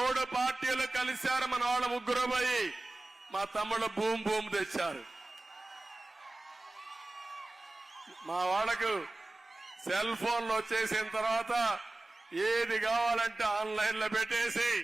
మూడు పార్టీలు కలిశారు మన వాళ్ళ ముగ్గురు పోయి. మా తమ్ముడు భూమి భూమి తెచ్చారు. మా వాళ్ళకు సెల్ ఫోన్లు వచ్చేసిన తర్వాత ఏది కావాలంటే ఆన్లైన్లో పెట్టేసి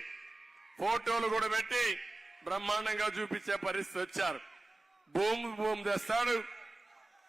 ఫోటోలు కూడా పెట్టి బ్రహ్మాండంగా చూపించే పరిస్థితి వచ్చారు. భూమి భూమి తెస్తాడు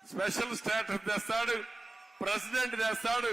స్పెషల్ స్టేటస్ తెస్తాడు ప్రెసిడెంట్ తెస్తాడు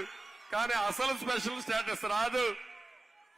కానీ అసలు స్పెషల్ స్టేటస్ రాదు.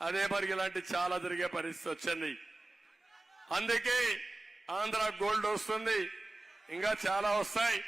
అదే మరి ఇలాంటి చాలా జరిగే పరిస్థితి వచ్చింది. అందుకే ఆంధ్ర గోల్డ్ వస్తుంది. ఇంకా చాలా వస్తాయి.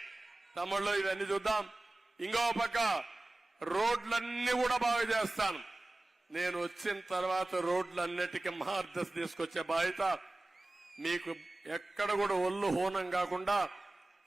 తమ్ముళ్ళు ఇవన్నీ చూద్దాం. ఇంకో పక్క రోడ్లన్నీ కూడా బాగా చేస్తాను. నేను వచ్చిన తర్వాత రోడ్లన్నిటికీ మార్గదర్శి తీసుకొచ్చే బాధ్యత మీకు ఎక్కడ కూడా ఒళ్ళు హోనం కాకుండా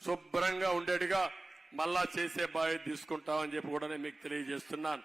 శుభ్రంగా ఉండేట్టుగా మళ్ళా చేసే బాధ్యత తీసుకుంటామని చెప్పి కూడా నేను మీకు తెలియజేస్తున్నాను.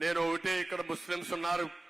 నేను ఒకటే ఇక్కడ ముస్లింస్ ఉన్నారు.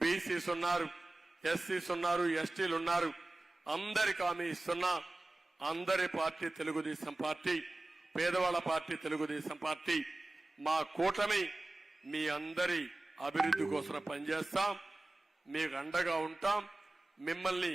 బీసీస్ ఉన్నారు ఎస్సీస్ ఉన్నారు ఎస్టీలు ఉన్నారు. అందరికి హామీ ఇస్తున్నా అందరి పార్టీ తెలుగుదేశం పార్టీ పేదవాళ్ళ పార్టీ తెలుగుదేశం పార్టీ. మా కూటమి మీ అందరి అభివృద్ధి కోసం పనిచేస్తాం మీకు అండగా ఉంటాం. మిమ్మల్ని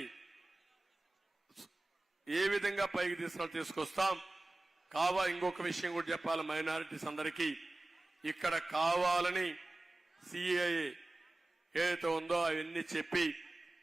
ఏ విధంగా పైకి తీసుకున్నా తీసుకొస్తాం? కావా ఇంకొక విషయం కూడా చెప్పాలి మైనారిటీస్ అందరికీ. ఇక్కడ కావాలని సిఐఏ ఏదైతే ఉందో అవన్నీ చెప్పి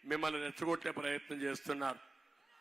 మిమ్మల్ని రెచ్చగొట్టే ప్రయత్నం చేస్తున్నారు.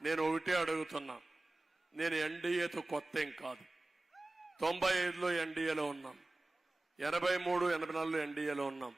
నేను ఒకటే అడుగుతున్నా. నేను ఎన్డీఏతో కొత్త ఏం కాదు. తొంభై ఐదులో ఎన్డీఏలో ఉన్నాం. ఎనభై మూడు ఎనభై నాలుగులో ఎన్డీఏలో ఉన్నాం.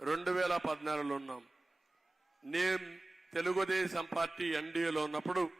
రెండు వేల పద్నాలుగులో ఉన్నాం. నేను తెలుగుదేశం పార్టీ ఎన్డీఏలో ఉన్నప్పుడు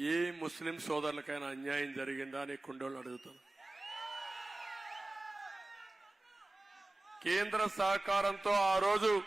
ఏ ముస్లిం సోదరులకైనా అన్యాయం జరిగిందా అని కుండోళ్ళు అడుగుతాను కేంద్ర సహకారంతో ఆ రోజు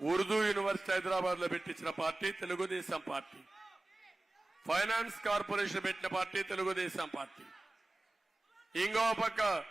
ఉర్దూ యూనివర్సిటీ హైదరాబాద్లో పెట్టించిన party Telugu Desam party. Finance corporation పెట్టిన పార్టీ తెలుగుదేశం పార్టీ. ఇంకో పక్క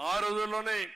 ఆ రోజుల్లోనే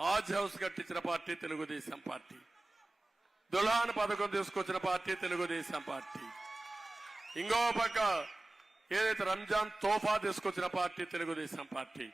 ఆజ్ హౌస్ కట్టించిన పార్టీ తెలుగుదేశం పార్టీ. దుల్హాన్ పథకం తీసుకొచ్చిన పార్టీ తెలుగుదేశం పార్టీ. ఇంకో పక్క ఏదైతే రంజాన్ తోఫా తీసుకొచ్చిన పార్టీ తెలుగుదేశం పార్టీ.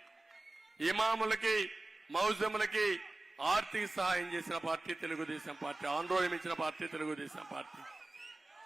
ఇమాములకి మౌజములకి ఆర్థిక సహాయం చేసిన పార్టీ తెలుగుదేశం పార్టీ ఆందోళన ఇచ్చిన party Telugu Desam party.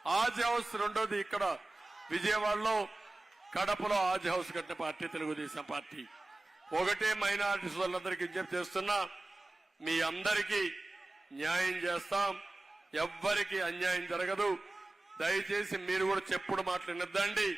Haj house రెండోది ఇక్కడ విజయవాడలో కడపలో ఆజ్ హౌస్ కట్టిన పార్టీ తెలుగుదేశం పార్టీ. ఒకటే మైనారిటీస్ వాళ్ళందరికీ విజ్ఞప్తి చేస్తున్నా మీ అందరికీ న్యాయం చేస్తాం. ఎవ్వరికి అన్యాయం జరగదు. దయచేసి మీరు కూడా చెప్పుడు మాట్లాడినద్దండి.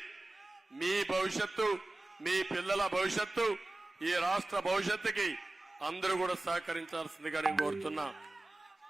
మీ భవిష్యత్తు మీ పిల్లల భవిష్యత్తు ఈ రాష్ట్ర భవిష్యత్తుకి అందరూ కూడా సహకరించాల్సిందిగా నేను కోరుతున్నా.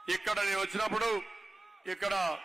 ఇక్కడ నేను వచ్చినప్పుడు ఇక్కడ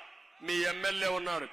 మీ ఎమ్మెల్యే ఉన్నాడు.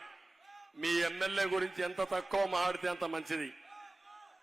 మీ ఎమ్మెల్యే గురించి ఎంత తక్కువ మాట్లాడితే అంత మంచిది.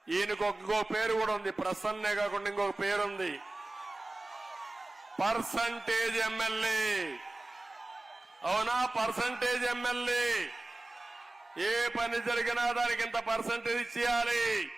ఈయనకు ఇంకో పేరు కూడా ఉంది. ప్రసన్నే కాకుండా ఇంకొక పేరు ఉంది. Percentage MLA. అవునా? Percentage MLA. ఏ పని జరిగినా దానికి ఇంత పర్సంటేజ్ ఇచ్చేయాలి.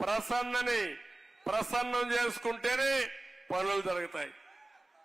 ప్రసన్నని ప్రసన్నం చేసుకుంటేనే పనులు జరుగుతాయి.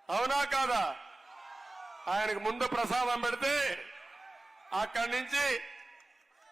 అవునా కాదా? ఆయనకు ముందు ప్రసాదం పెడితే అక్కడి నుంచి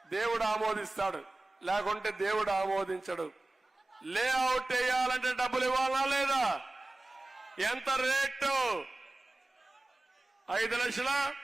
దేవుడు ఆమోదిస్తాడు. లేకుంటే దేవుడు ఆమోదించడు. లేఅవుట్ వేయాలంటే డబ్బులు ఇవ్వాలా లేదా? ఎంత రేటు? ఐదు లక్షల?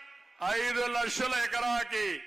ఐదు లక్షల ఎకరాకి.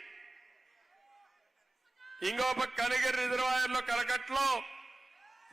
ఇంకో కనిగిరి రిజర్వాయర్లో కలకట్లో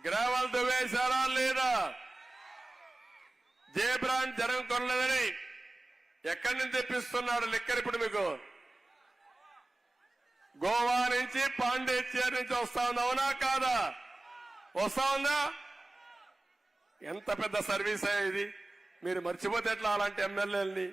గ్రావల్ దువ్వేశారా లేదా? జయబ్రాండ్ జనం కొనలేదని ఎక్కడి నుంచి తెప్పిస్తున్నాడు లెక్కర్ ఇప్పుడు మీకు? గోవా నుంచి పాండేచేరి నుంచి వస్తా ఉంది అవునా కాదా? వస్తా ఉందా ఎంత పెద్ద సర్వీస్ ఇది? మీరు మర్చిపోతే ఎట్లా అలాంటి ఎమ్మెల్యేలని?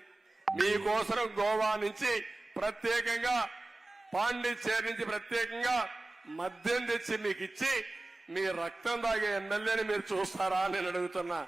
మీకోసం గోవా నుంచి ప్రత్యేకంగా పాండిచ్చేరి నుంచి ప్రత్యేకంగా మద్యం తెచ్చి మీకు ఇచ్చి మీ రక్తం తాగే ఎమ్మెల్యేని మీరు చూస్తారా నేను అడుగుతున్నా.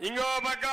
ఇంకో పక్క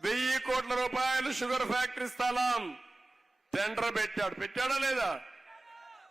వెయ్యి కోట్ల రూపాయలు షుగర్ ఫ్యాక్టరీ స్థలం టెండర్ పెట్టాడు. పెట్టాడా లేదా?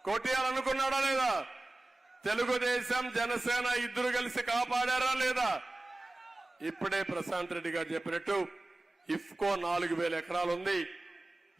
కొట్టేయాలనుకున్నాడా లేదా? తెలుగుదేశం జనసేన ఇద్దరు కలిసి కాపాడారా లేదా? ఇప్పుడే ప్రశాంత్ రెడ్డి గారు చెప్పినట్టు ఇఫ్కో నాలుగు వేల ఎకరాలు ఉంది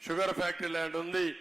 షుగర్ ఫ్యాక్టరీ ల్యాండ్ ఉంది.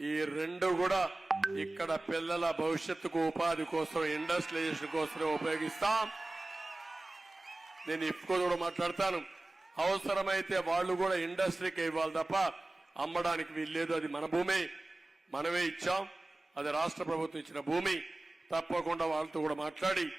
ఈ రెండు కూడా ఇక్కడ పిల్లల భవిష్యత్తుకు ఉపాధి కోసం ఇండస్ట్రియలైజేషన్ కోసం ఉపయోగిస్తాం. నేను ఇఫ్కో కూడా మాట్లాడతాను. అవసరమైతే వాళ్ళు కూడా ఇండస్ట్రీకి ఇవ్వాలి తప్ప అమ్మడానికి వీల్లేదు. అది మన భూమి. మనమే ఇచ్చాం. అది రాష్ట్ర ప్రభుత్వం ఇచ్చిన భూమి. తప్పకుండా వాళ్ళతో కూడా మాట్లాడి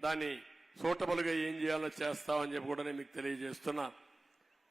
దాన్ని సూటబుల్గా ఏం చేయాలో చేస్తామని చెప్పి కూడా నేను మీకు తెలియజేస్తున్నా.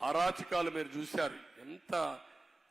అరాచకాలు మీరు చూశారు. ఎంత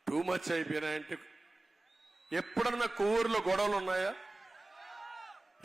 టూ మచ్ అయిపోయినాయంటే ఎప్పుడన్నా కొవ్వూరులో గొడవలు ఉన్నాయా?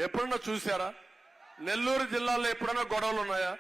ఎప్పుడన్నా చూసారా నెల్లూరు జిల్లాలో ఎప్పుడన్నా గొడవలు ఉన్నాయా?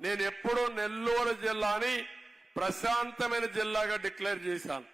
నేను ఎప్పుడూ నెల్లూరు జిల్లాని ప్రశాంతమైన జిల్లాగా డిక్లేర్ చేశాను.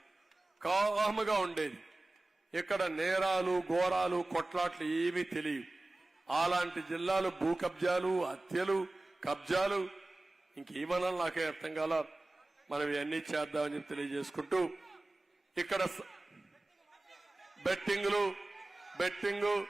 కాముగా ఉండేది. ఇక్కడ నేరాలు ఘోరాలు కొట్లాట్లు ఏమీ తెలియవు. అలాంటి జిల్లాలు భూ కబ్జాలు హత్యలు కబ్జాలు. ఇంకేమన్నా నాకే అర్థం కాల? మనం ఇవన్నీ చేద్దామని చెప్పి తెలియజేసుకుంటూ ఇక్కడ బెట్టింగులు బెట్టింగు.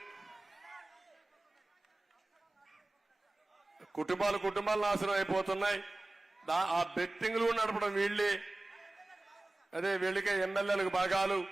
కుటుంబాలు కుటుంబాలు నాశనం అయిపోతున్నాయి. ఆ బెట్టింగ్లు నడపడం వీళ్ళే. అదే వీళ్ళకే ఎమ్మెల్యేలకు భాగాలు.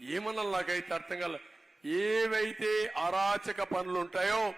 ఏమన్నా నాకైతే అర్థం కాల. ఏవైతే అరాచక పనులు ఉంటాయో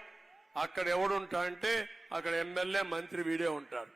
అక్కడ ఎవడుంటా అంటే అక్కడ ఎమ్మెల్యే మంత్రి వీడే ఉంటాడు.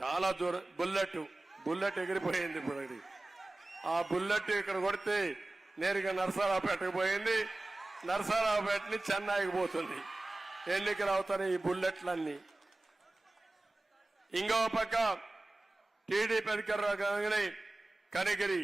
చాలా దూరం బుల్లెట్ బుల్లెట్ ఎగిరిపోయింది ఇప్పుడు ఆ బుల్లెట్ ఇక్కడ కొడితే నేరుగా నరసారావుపేటకు పోయింది. నరసారావుపేట నుంచి చెన్నైకి పోతుంది. ఎన్నికలు అవుతాయి ఈ బుల్లెట్లన్నీ. ఇంకో పక్క టీడీపీ అధికారులు కాగానే కనిగిరి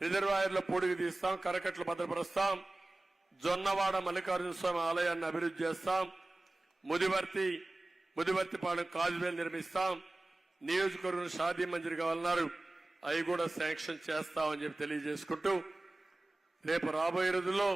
రిజర్వాయర్లో పొడిగి తీస్తాం కరకట్లు భద్రపరుస్తాం జొన్నవాడ మల్లికార్జున స్వామి ఆలయాన్ని అభివృద్ధి చేస్తాం ముదివర్తి ముదివర్తిపాడు కాజువేలు నిర్మిస్తాం నియోజకవర్గం షాదీ మంజూరు కావాలన్నారు అవి కూడా శాంక్షన్ చేస్తామని చెప్పి తెలియజేసుకుంటూ రేపు రాబోయే రోజుల్లో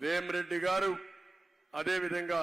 వేమరెడ్డి గారు అదేవిధంగా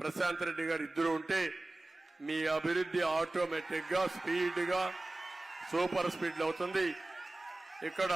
ప్రశాంత్ రెడ్డి గారు ఇద్దరు ఉంటే మీ అభివృద్ధి ఆటోమేటిక్గా స్పీడ్గా సూపర్ స్పీడ్ అవుతుంది. ఇక్కడ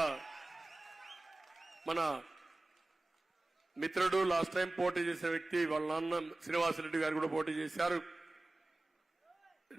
మన మిత్రుడు లాస్ట్ టైం పోటీ చేసిన వ్యక్తి వాళ్ళ నాన్న శ్రీనివాసరెడ్డి గారు కూడా పోటీ చేశారు.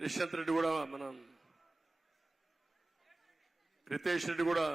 రిషంత్ రెడ్డి కూడా మన రితేష్ రెడ్డి కూడా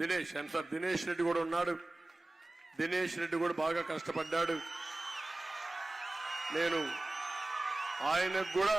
దినేష్ ఐమ్ దినేష్ రెడ్డి కూడా ఉన్నాడు. దినేష్ రెడ్డి కూడా బాగా కష్టపడ్డాడు. నేను ఆయనకు కూడా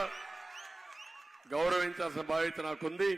గౌరవించాల్సిన బాధ్యత నాకుంది.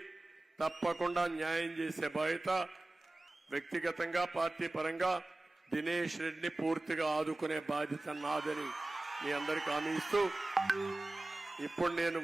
తప్పకుండా న్యాయం చేసే బాధ్యత వ్యక్తిగతంగా పార్టీ పరంగా దినేష్ రెడ్డిని పూర్తిగా ఆదుకునే బాధ్యత నాదని మీ అందరికి హామీ ఇస్తూ ఇప్పుడు నేను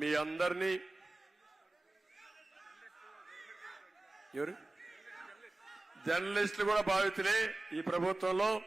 మీ అందరినీ ఎవరు? జర్నలిస్టులు కూడా బాధితులే ఈ ప్రభుత్వంలో.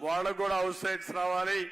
వాళ్ళకు కూడా హౌస్ సైట్స్ రావాలి.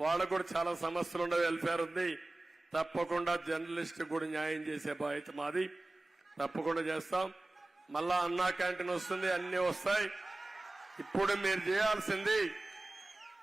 వాళ్ళకు కూడా చాలా సమస్యలు ఉండే వెల్ఫేర్ ఉంది. తప్పకుండా జర్నలిస్ట్ కూడా న్యాయం చేసే బాధ్యత మాది. తప్పకుండా చేస్తాం. మళ్ళా అన్నా క్యాంటీన్ వస్తుంది అన్ని వస్తాయి. ఇప్పుడు మీరు చేయాల్సింది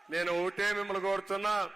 నేను ఒకటే మిమ్మల్ని కోరుతున్నా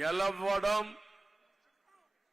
గెలవడం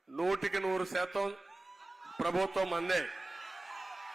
నూటికి నూరు శాతం ప్రభుత్వం అందే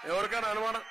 ఎవరికైనా అనుమానం?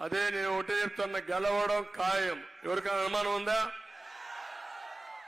అదే నేను ఒకటే చెప్తున్నా గెలవడం ఖాయం. ఎవరికైనా అనుమానం ఉందా?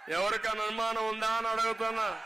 ఎవరికైనా అనుమానం ఉందా అని అడుగుతున్నా.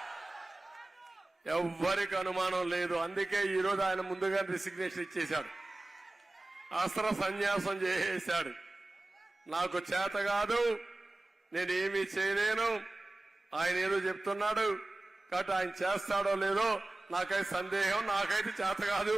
ఎవ్వరికి అనుమానం లేదు. అందుకే ఈరోజు ఆయన ముందుగా రిసిగ్నేషన్ ఇచ్చేశాడు. అస్త్ర సన్యాసం చేసేశాడు. నాకు చేత కాదు నేనేమీ చేయలేను. ఆయన ఏదో చెప్తున్నాడు. కాబట్టి ఆయన చేస్తాడో లేదో నాకైతే సందేహం నాకైతే చేత కాదు.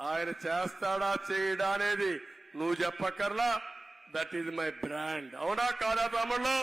ఆయన చేస్తాడా చేయడా అనేది నువ్వు చెప్పక్కర్లా. దట్ ఈజ్ మై బ్రాండ్ అవునా కాదా తమ్ముళ్ళు?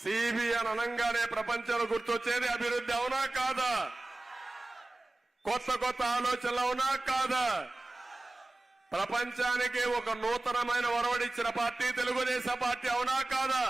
సిబిఎన్ అనంగానే ప్రపంచంలో గుర్తొచ్చేది అభివృద్ధి అవునా కాదా? కొత్త కొత్త ఆలోచనలు అవునా కాదా? ప్రపంచానికి ఒక నూతనమైన ఒరవడిచ్చిన పార్టీ తెలుగుదేశం పార్టీ అవునా కాదా?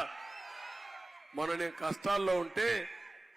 మొన్న నేను కష్టాల్లో ఉంటే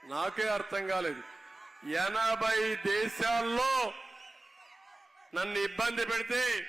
నాకే అర్థం కాలేదు. ఎనభై దేశాల్లో నన్ను ఇబ్బంది పెడితే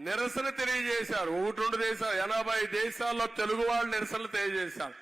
నిరసన తెలియజేశారు. ఒకటి రెండు దేశాలు ఎనభై దేశాల్లో తెలుగు వాళ్ళు నిరసనలు తెలియజేశారు.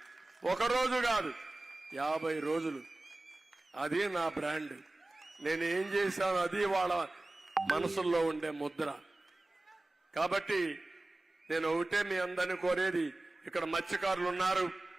ఒక రోజు కాదు యాభై రోజులు. అది నా బ్రాండ్. నేను ఏం చేశాను? అది వాళ్ళ మనసుల్లో ఉండే ముద్ర. కాబట్టి నేను ఒకటే మీ అందరిని కోరేది ఇక్కడ మత్స్యకారులు ఉన్నారు.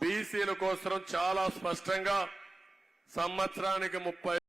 బీసీల కోసం చాలా స్పష్టంగా సంవత్సరానికి ముప్పై